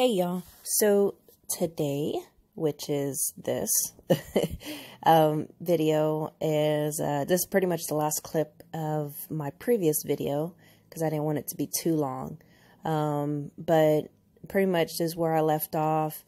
Hey y'all. So today, which is this um, video, is uh, this is pretty much the last clip of my previous video because I didn't want it to be too long. Um, but pretty much is where I left off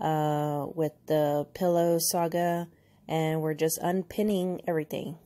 uh, with the pillow saga, and we're just unpinning everything.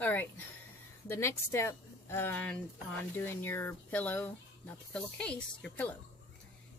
All right, the next step on on doing your pillow, not the pillowcase, your pillow,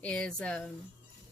is um,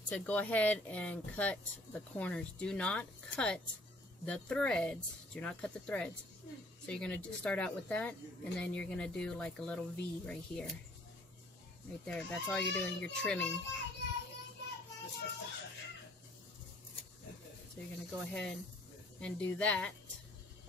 to go ahead and cut the corners. Do not cut the threads. Do not cut the threads. So you're going to start out with that, and then you're going to do like a little V right here. Right there. That's all you're doing. You're trimming. So you're going to go ahead and do that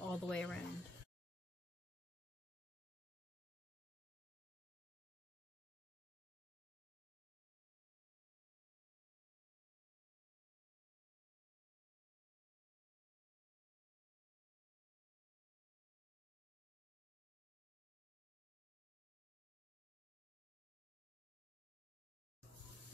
all the way around.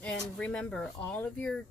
And remember, all of your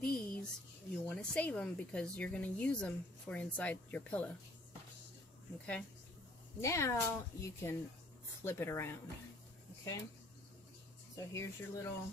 these, you want to save them because you're going to use them for inside your pillow. Okay? Now, you can flip it around. Okay? So here's your little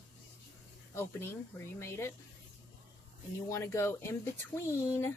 opening where you made it. And you want to go in between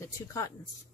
the two cottons.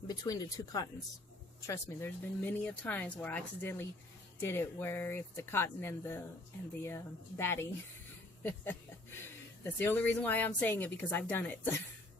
In between the two cottons. Trust me, there's been many of times where I accidentally did it where it's the cotton and the and the uh, batting. That's the only reason why I'm saying it because I've done it.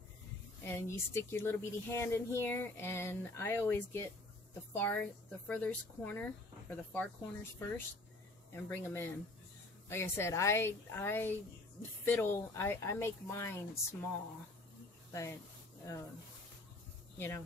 and you stick your little beady hand in here, and I always get the far the furthest corner or the far corners first, and bring them in. Like I said, I I fiddle. I I make mine small, but uh, you know,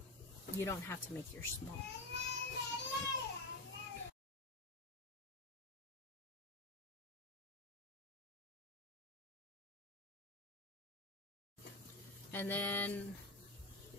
you don't have to make yours small. And then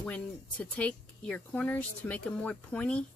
when to take your corners to make them more pointy,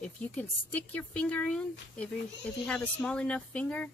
if you can stick your finger in, if you if you have a small enough finger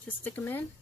to stick them in,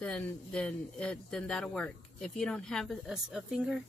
then then it, then that'll work. If you don't have a, a, finger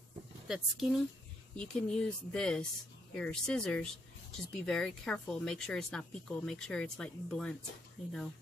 that's skinny, you can use this your scissors. Just be very careful. Make sure it's not pico. Make sure it's like blunt, you know,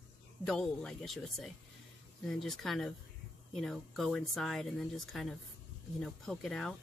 dull, I guess you would say. And then just kind of, you know, go inside and then just kind of you know, poke it out.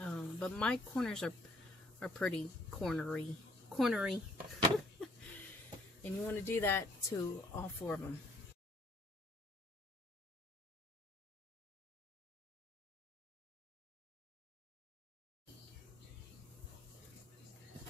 Um, but my corners are, are pretty cornery. Cornery. and you want to do that to all four of them.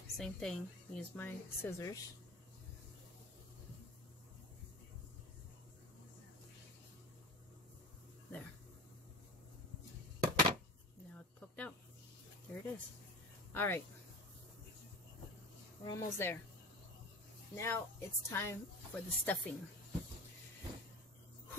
Same thing, use my scissors. There it is. All right. We're almost there. Now it's time for the stuffing.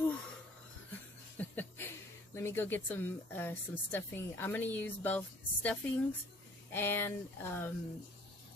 Let me go get some uh, some stuffing. I'm going to use both stuffings and um,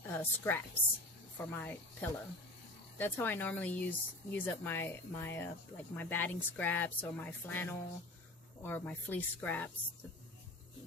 uh, scraps for my pillow. That's how I normally use use up my my uh, like my batting scraps or my flannel or my fleece scraps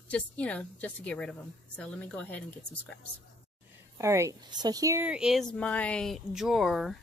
just, you know, just to get rid of them. So let me go ahead and get some scraps. All right, so here is my drawer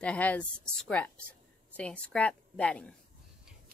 that has scraps. Say scrap batting.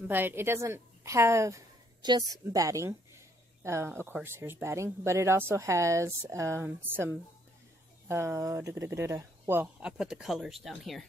But it doesn't have just batting. Uh, of course, here's batting. But it also has um, some, uh, well, I put the colors down here.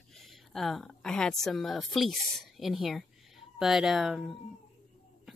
Uh, I had some uh, fleece in here. But um,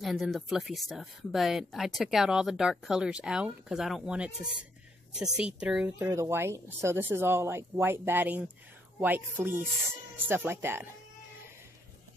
and then the fluffy stuff. But I took out all the dark colors out because I don't want it to to see through through the white. So this is all like white batting, white fleece, stuff like that.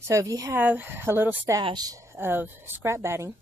So if you have a little stash of scrap batting,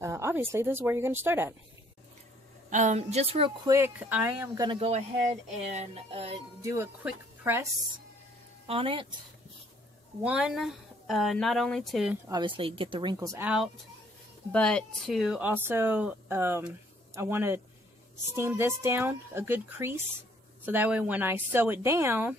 uh, obviously this is where you're going to start at. Um, just real quick, I am going to go ahead and uh, do a quick press on it. One, uh, not only to obviously get the wrinkles out, but to also, um, I want to steam this down a good crease So that way when I sew it down,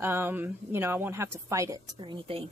um, you know, I won't have to fight it or anything.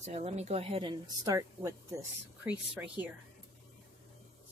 So let me go ahead and start with this crease right here.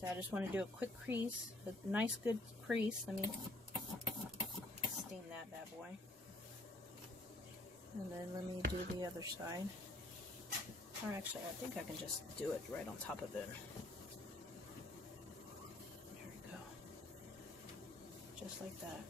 So I just want to do a quick crease, a nice good crease. Let me steam that bad boy. And then let me do the other side. Or actually, I think I can just do it right on top of it. There we go. Just like that.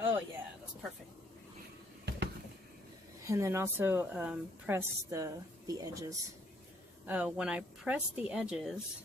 Oh yeah, that's perfect. And then also um, press the, the edges. Uh, when I press the edges,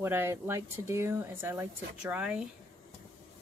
what I like to do is I like to dry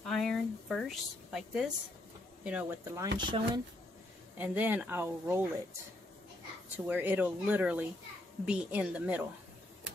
iron first, like this, you know, with the line showing, and then I'll roll it to where it'll literally be in the middle,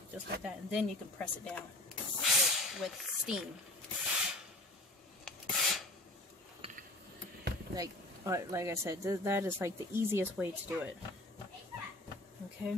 just like that. And then you can press it down with, with steam. Like, uh, like I said, th that is like the easiest way to do it. Okay.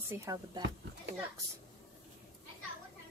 Me see how the back looks.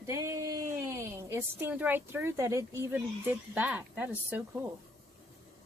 Dang, it steamed right through that it even did back. That is so cool.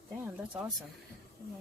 Damn, that's awesome.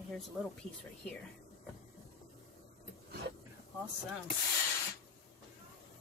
Here's a little piece right here. Awesome.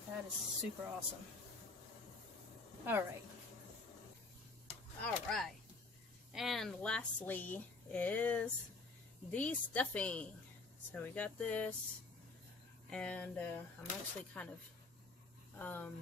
That is super awesome. Alright. Alright. And lastly is the stuffing. So we got this, and uh, I'm actually kind of um,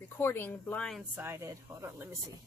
recording blindsided. Hold on, let me see.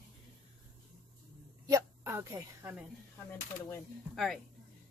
Yep, okay, I'm in. I'm in for the win. Alright,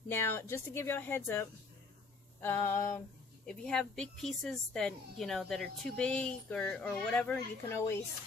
now just to give a heads up, um, if you have big pieces that, you know, that are too big or, or whatever, you can always,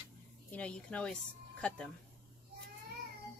you know, you can always cut them.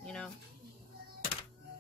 You know,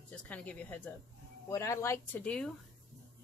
just kind of give you a heads up. What I like to do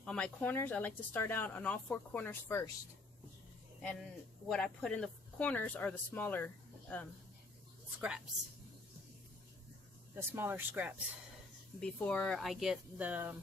on my corners, I like to start out on all four corners first. And what I put in the corners are the smaller um, scraps. The smaller scraps before I get the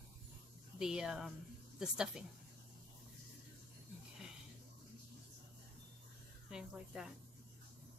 the um, the stuffing. Okay, things like that.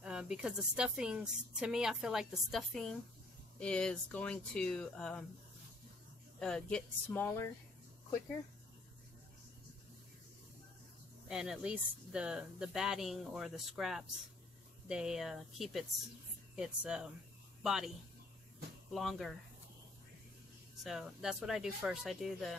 Uh, because the stuffings, to me, I feel like the stuffing is going to um, uh, get smaller quicker and at least the the batting or the scraps they uh, keep its its um, body longer. So that's what I do first. I do the uh,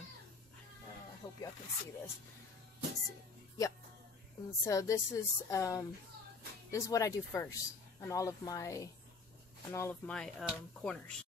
I hope y'all can see this. Let's see. Yep. And so this is um, this is what I do first on all of my on all of my um, corners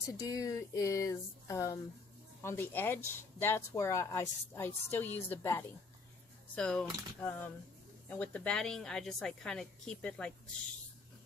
to do is um, on the edge, that's where I, I, I, still use the batting. So, um, and with the batting, I just like kind of keep it like,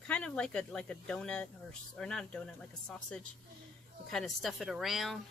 kind of like a like a donut or or not a donut, like a sausage, and kind of stuff it around.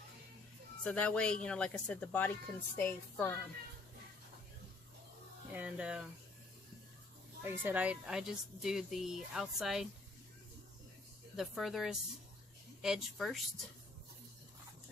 So that way, you know, like I said, the body can stay firm. And uh, like I said, I I just do the outside, the furthest edge first.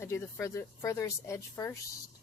I do the further furthest edge first,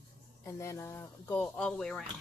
and then uh, go all the way around.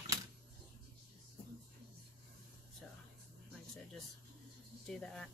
So, like I said, just do that.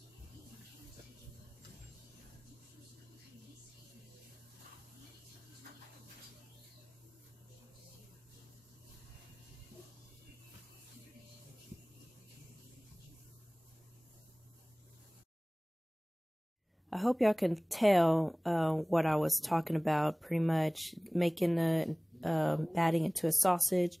I hope y'all can tell uh, what I was talking about. Pretty much making the uh, batting into a sausage,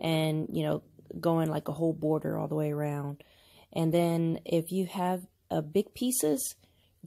and you know going like a whole border all the way around. And then if you have uh, big pieces,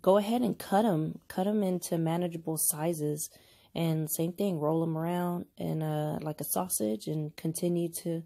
go ahead and cut them. Cut them into manageable sizes. And same thing, roll them around in a, like a sausage, and continue to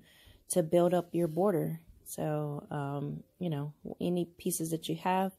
to build up your border. So, um, you know, any pieces that you have,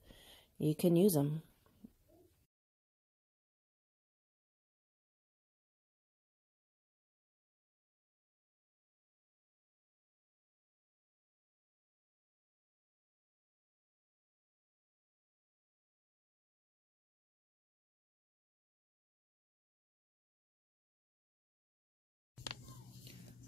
you can use them.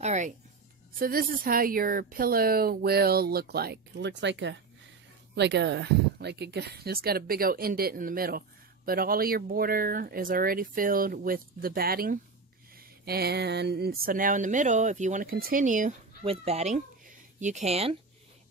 All right. So this is how your pillow will look like. It looks like a like a like it just got a big old indent in the middle. But all of your border is already filled with the batting. And so now in the middle, if you want to continue with batting, you can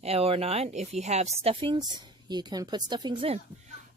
or not. If you have stuffings, you can put stuffings in.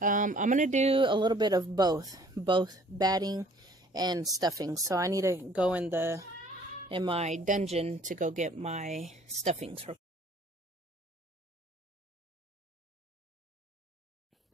Um, I'm going to do a little bit of both, both batting and stuffing. So I need to go in the in my dungeon to go get my stuffings.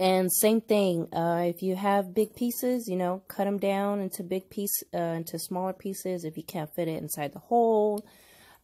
And same thing, uh, if you have big pieces, you know, cut them down into big piece, uh, into smaller pieces. If you can't fit it inside the hole,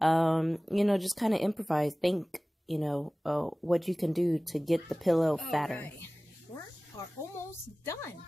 um, you know, just kind of improvise. Think, you know, uh, what you can do to get the pillow fatter. Right. We're are almost done.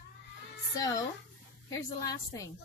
So here's the last thing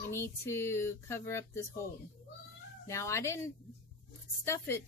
we need to cover up this hole. Now I didn't stuff it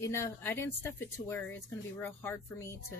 enough. I didn't stuff it to where it's going to be real hard for me to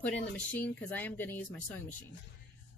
put in the machine because I am going to use my sewing machine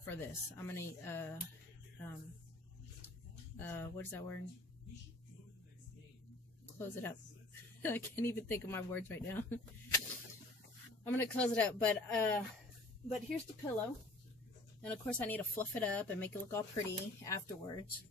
for this. I'm going to, uh, um, uh, what is that word? Close it up. I can't even think of my words right now. I'm going to close it up, but, uh, but here's the pillow. And of course I need to fluff it up and make it look all pretty afterwards.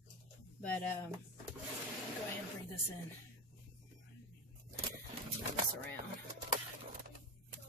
But um, go ahead and bring this in. Turn this around.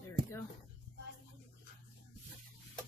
There we go.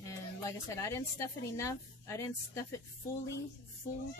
And like I said, I didn't stuff it enough. I didn't stuff it fully, full,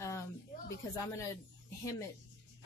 um, because I'm going to hem it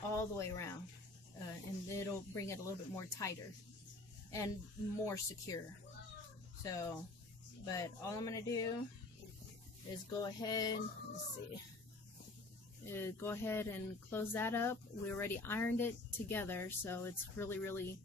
all the way around. Uh, and it'll bring it a little bit more tighter and more secure. So, but all I'm going to do is go ahead, let's see, uh, go ahead and close that up. We already ironed it together, so it's really, really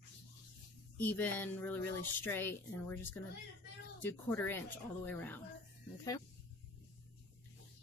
even, really, really straight, and we're just to do quarter inch all the way around, okay?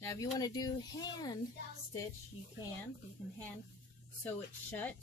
Now, if you want to do hand stitch, you can. You can hand sew it shut.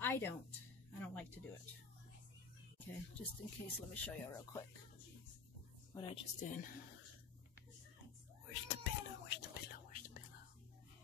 I don't. I don't like to do it. Okay, just in case, let me show you real quick what I just did. Where's the pillow?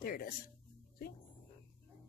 There it is. See?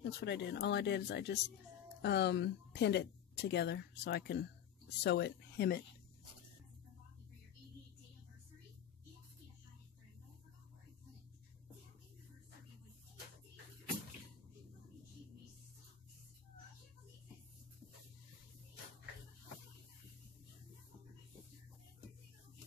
That's what I did. All I did is I just um, pinned it together so I can sew it, hem it.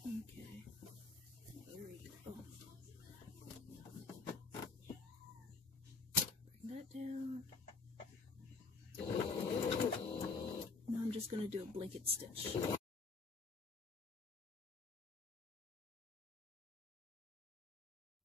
Okay. There we go. Bring that down. Now I'm just going to do a blanket stitch.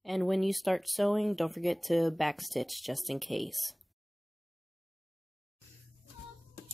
And when you start sewing, don't forget to backstitch just in case.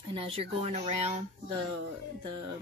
And as you're going around the the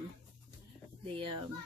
the um,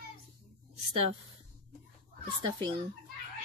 stuff, the stuffing,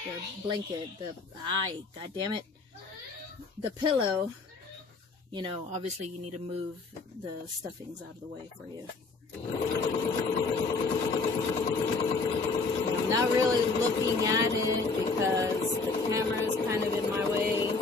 the blanket, the eye, god damn it, the pillow, you know, obviously you need to move the stuffings out of the way for you. I'm not really looking at it because the camera is kind of in my way,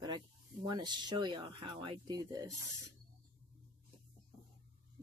but I want to show y'all how I do this.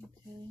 Okay.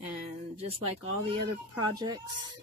And just like all the other projects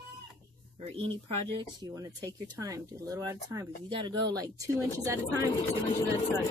or any projects, you want to take your time, do a little at a time. If you got to go like two inches at a time, do two inches at a time.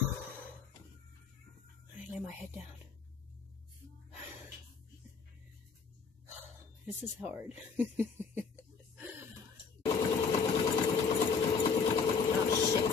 I lay my head down. This is hard. oh shit.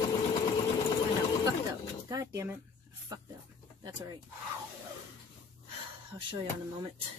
I know, fucked up. God damn it. Fucked up. That's alright. I'll show you in a moment.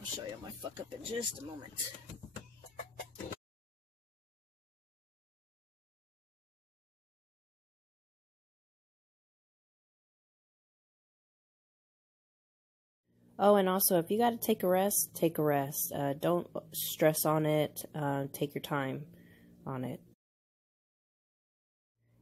I'll show you my fuck up in just a moment. Oh, and also, if you got to take a rest, take a rest. Uh, don't stress on it. Uh, take your time on it.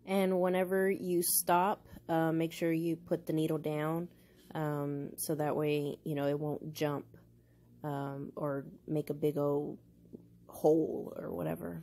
And whenever you stop, uh, make sure you put the needle down um, so that way, you know, it won't jump um, or make a big old hole or whatever.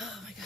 Oh my god.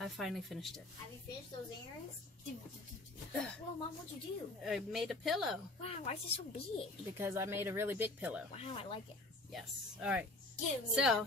I finally finished it. Have you finished those errands? well, Mom, what'd you do? I made a pillow Wow, why is it so big? because I made a really big pillow. Wow, I like it. Yes. All right. Give me So,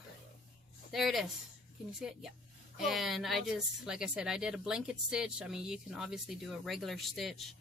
there it is. Can you see it? Yeah. Cool. And I just, like I said, I did a blanket stitch. I mean, you can obviously do a regular stitch,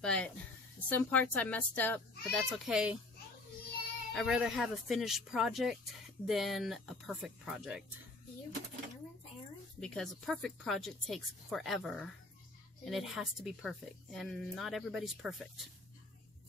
but some parts I messed up, but that's okay. I'd rather have a finished project than a perfect project because a perfect project takes forever and it has to be perfect and not everybody's perfect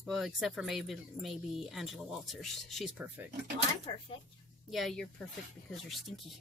well except for maybe maybe angela walters she's perfect Well, I'm perfect. yeah you're perfect because you're stinky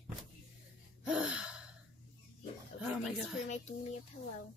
Okay, Oh my thanks God. for making me a pillow.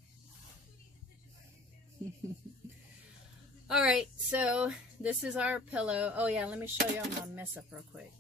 all right so this is our pillow. Oh yeah let me show you my mess up real quick.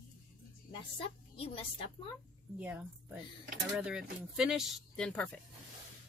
Mess up? You messed up, Mom? yeah but i'd rather it being finished than perfect.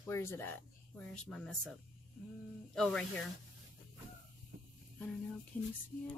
Where is it at? Where's my mess up? Mm, oh right here. I don't know. Can you see it?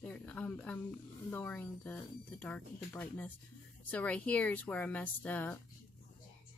There i'm, I'm lowering the the dark the brightness. So right here is where i messed up.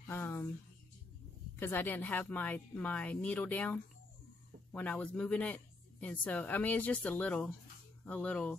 Um because i didn't have my my needle down when i was moving it and so i mean it's just a little a little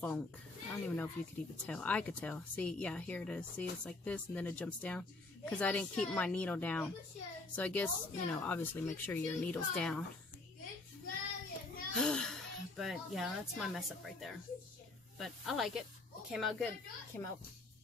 funk. I don't even know if you could even tell. I could tell. See, yeah, here it is. See, it's like this, and then it jumps down because I didn't keep my needle down. So I guess, you know, obviously make sure your needle's down. but yeah, that's my mess up right there. But I like it. It came out good. Came out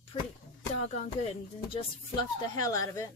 pretty doggone good and then just fluffed the hell out of it.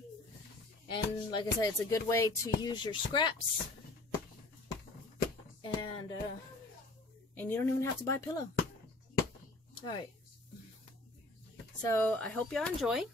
And like I said, it's a good way to use your scraps. And, uh, and you don't even have to buy a pillow. All right. So I hope y'all enjoy.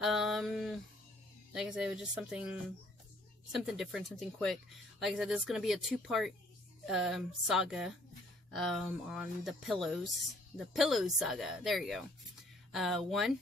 Um, like I said, it was just something, something different, something quick. Like I said, this is gonna be a two-part um, saga um, on the pillows, the pillow saga. There you go. Uh, one,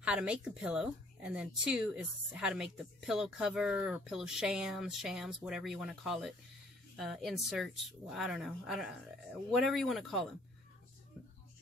how to make the pillow, and then two is how to make the pillow cover or pillow shams, shams, whatever you want to call it. Uh, inserts. Well, I don't know. I don't. Whatever you want to call them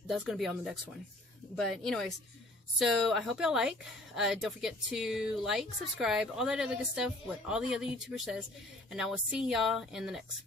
that's going to be on the next one. But anyways, so I hope y'all like. Uh, don't forget to like, subscribe, all that other good stuff, what all the other YouTubers says. And I will see y'all in the next.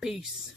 Peace.